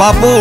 બાપુ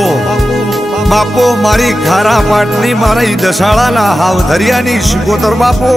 બાપુ મારી ખારા પાટની મારી દશાળાના હાવ ધરિયાની શિકોતર બાપુ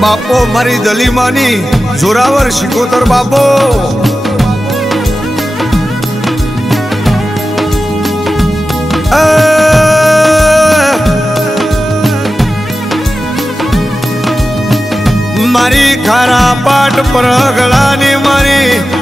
બાપો મારી દલીમાની જોરાવર શિકોતર બાપો મારી ખારા પાટ પરગળાની મારી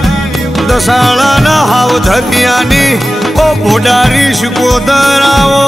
દસાળાના હાવ ધનિયાની ઓ ભોડારી શિકોતર આવો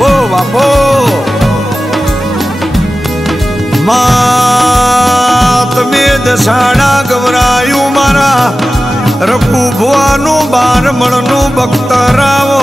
ઓ બાપો. તમે દસાડા ગવરાયું મારા રઘુ ભુવાનું બારમણનું બખ્તરાવો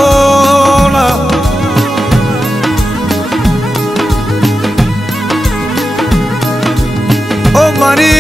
ઓ મારી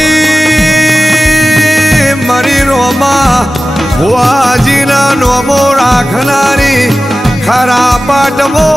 મારી રોમા, ભુવાજીના રાખનારી, ખરા પાટમો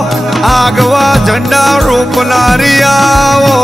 આગવા ઝંડા રોપનારી આવો.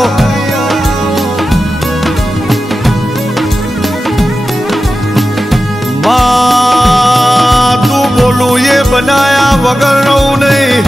તું બોલું એ બનાયા વગર રહું નહીં.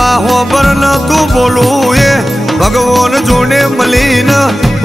માહો પર તું બોલું એ ભગવાન જોડે મલીન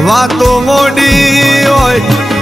વાતો મોડી હોય.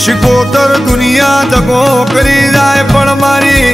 શિકોતર દુનિયા દગો કરી જાય પણ મારી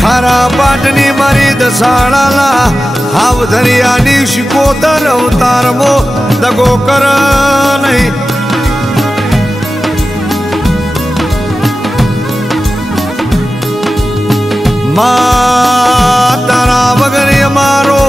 ખારા પાટની મારી દસાણાલા હાવ ધરિયાની શિકોતર અવતારમો દગો કર નહીં. મા તારા વગર અમારો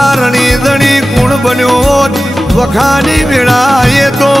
આરણી દણી બન્યો વખાની વેળાએ તો,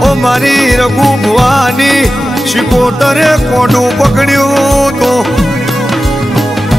ઓ મારી રઘુ ભવાની શિકોતરે કોડું પકડ્યું તો.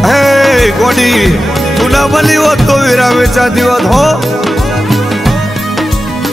હે ગોડી, તું ના મળી હોત તો વેરા વેચાતી હોત, હો.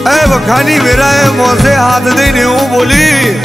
એ વખાની વેરાએ મોસે હાથ દઈને હું બોલી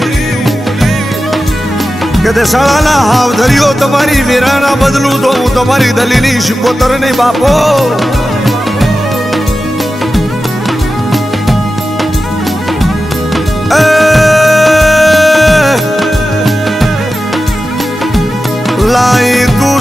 કે તે શાળાના હાવ ધર્યો તમારી વેરાના બદલું તો હું તમારી દલીની શિકોતર નહીં બાપો.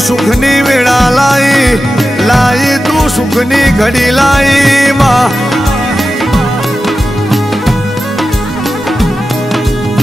લાઈ તું સુખની વેળા લાઈ લાઈ તું સુખની ઘડી લાઈ માં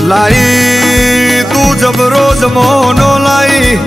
લાઈ તું જબરો જમોનો લાઈ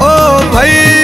ઓ ભાઈ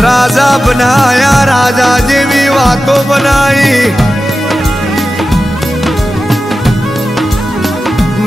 રાજા બનાયા રાજા જેવી વાતો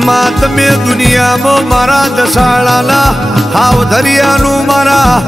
માં તમે દુનિયામાં મારા દસાળાના હાવ ધરિયાનું મારા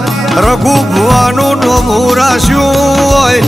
રઘુ ભુવાનું નોમું રાશ્યું હોય.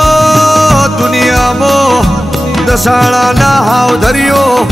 દુનિયામાં દુનિયામાં દસાળાના હાવ ધર્યો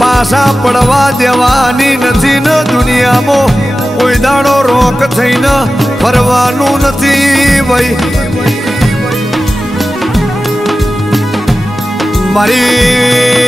પાસા પડવા દેવાની નથી ને દુનિયામાં. કોઈ દાડો રોક થઈને ફરવાનું નથી ભાઈ મારી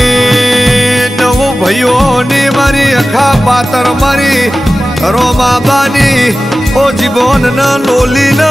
નવો ભાઈઓ ની મારી અખા પાતર મારી રોમાબાની ઓ જીવન ન લોલી ન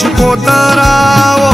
શિકોતરાવો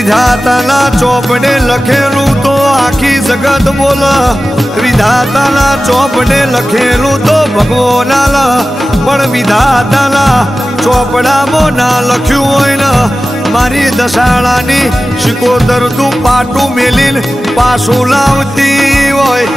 વિધાતાના ચોપડે લખેલું તો આખી જગત બોલ વિધાતાના ચોપડે લખેલું તો ભગવાન પણ વિધાતાના ચોપડામાં ના લખ્યું હોય ને મારી દશાળાની શિકોતર તું પાટું મેલીને પાછું લાવતી હોય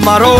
મારો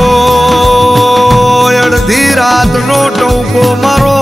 અડધી રાતનો ટોકો મારો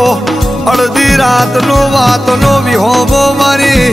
અડધી રાતનો વાતનો વિહોબો મારી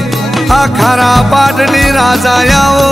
આ ખરા પાટની રાજાયાઓ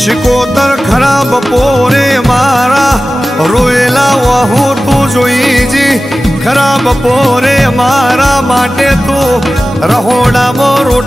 શિકોતર ખરા બપોરે મારા રોયેલા વહુ તું જોઈજી ખરા બપોરે મારા માટે તું રહોડામાં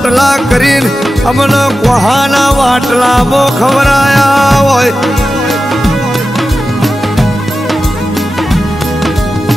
રોટલા કરીને અમને કોહાના વાટલામાં ખવરાયા હોય.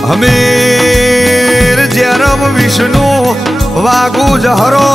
હમીર જેરમ વિષ્ણુ વાગુ જહરો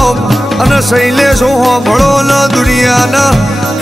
અને શૈલેષો હોંભળો ન દુનિયાના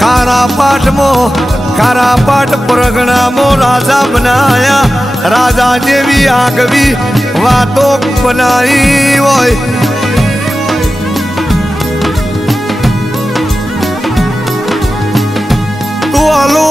ખારા પાઠમાં, ખારા પાઠ પરગણામાં રાજા બનાયા. રાજા જેવી આગવી વાતો બનાવી હોય. આલુ,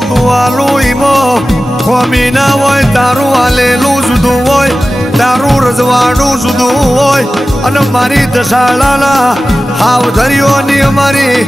તું આલુ ઈમાં. ખોમી ના હોય, તારું આલેલું જુદું હોય. તારું રજવાડું જુદું હોય. અને મારી દશાળાના હાવ ધરીઓની અમારી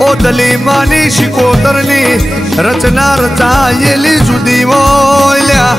ઓ દલીમાની શિકોતરની રચના રચાયેલી જુદી હોય.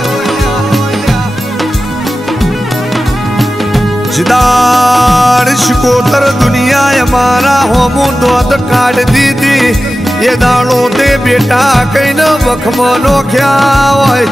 જિદાર શિકોતર દુનિયા અમારા હોમું દોધ કાઢ દીધી. એ દાણો તે બેટા કઈને વખમાં નોખ્યા હોય.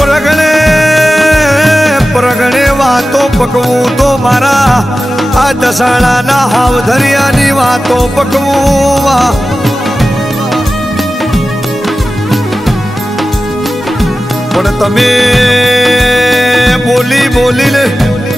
પ્રગણે પ્રગણે વાતો પકવું તો મારા, આ દસાણાના હાવ ધરિયાની વાતો પકવું વા. પણ તમે બોલી બોલીને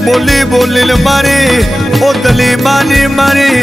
બોલી બોલીને મારી ઓ દલીમાની મારી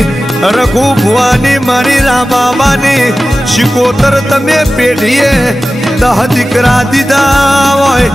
રઘુ ભુવાની મારી રામામાની શિકોતર તમે પેઢીએ દહ દીકરા દીધા હોય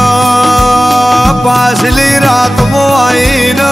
માં પાછલી રાતમાં આવીને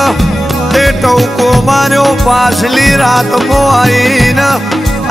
તે ટૌકો માર્યો પાછલી રાતમાં આવીને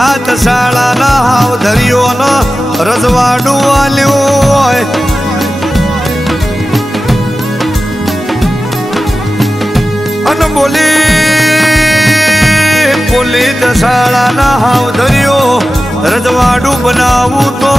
આ દશાળાના હાવ ધરીઓનો રજવાડું આલ્યું હોય. અને બોલી બોલી દશાળાના હાવ ધર્યો રજવાડું બનાવું તો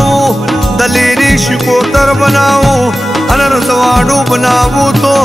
દલેરી શિકોતર બનાવું, અને રજવાડું બનાવું તો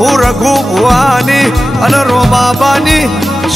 હું રઘુ ભુવાની, અને રોમાબાની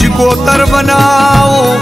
શિકોતર બનાવું.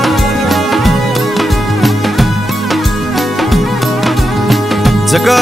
જગત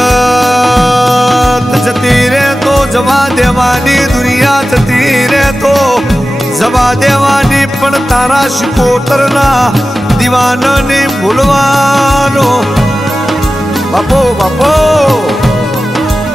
જતી રે તો જવા દેવાની દુનિયા જતી રે તો જવા દેવાની પણ તારા શિકોતરના દીવાનને ભૂલવાનો બાપો બાપો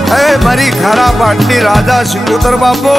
હે મારી ખારા પાટની રાજા શિકોતર બાપો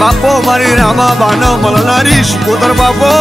બાપો મારી રામા બાનો મળનારી શિકોતર બાપો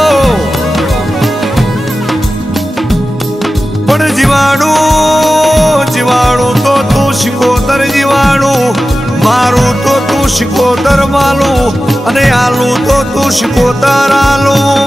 પણ જીવાણું જીવાણું તો તું શિકોતર જીવાણું, મારું તો તું શિકોતર માલું, અને આલું તો તું શિકોતર આલું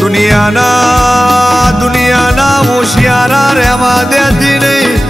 દુનિયાના દુનિયાના હોશિયારા રહેવા દેતી નહીં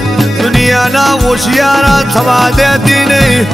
હોશિયારા થવા દેતી નહીં.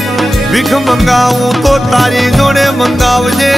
ભીખ મંગાવું તો તારી જોડે મંગાવજે.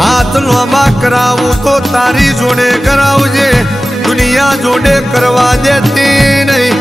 હાથ લોમા કરાવું તો તારી જોડે કરાવજે. દુનિયા જોડે કરવા દેતી નહીં.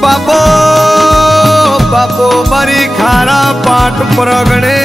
બાપો બાપો, મારી ખારા પાટ પ્રગણે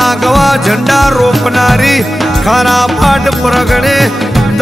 આગવા ઝંડા રોપનારી ખારા પાટ પ્રગણે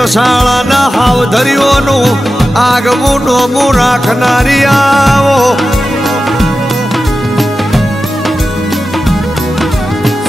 દશાળાના હાવધરીઓનું આગવું નોમું રાખનારી આવો.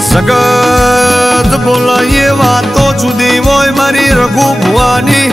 સગત બોલાઈએ વાતો જુદી હોય મારી રઘુ ભુવાની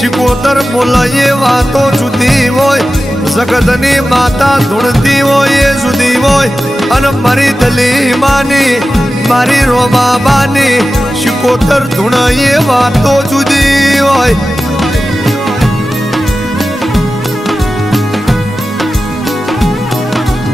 શિકોતર બોલાઈએ વાતો જુદી હોય. જગતની માતા ધૂણતી હોય એ જુદી હોય. અને મારી દલીમાની, મારી રોમાબાની. શિકોતર ધૂણાઈએ વાતો જુદી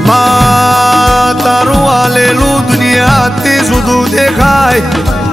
હોયમાં તારું આલેલું દુનિયાથી જુદું દેખાય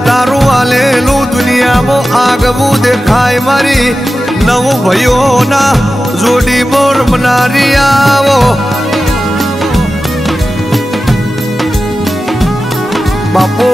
તારું આલેલું દુનિયામાં આગવું દેખાય મારી નવું ભાઈઓના જોડી મોર મનારી આવો બાપો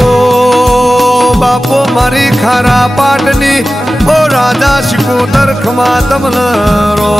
બાપો મારી ખારા પાટની ઓ રાજા શિકોતર ખમા તમન રો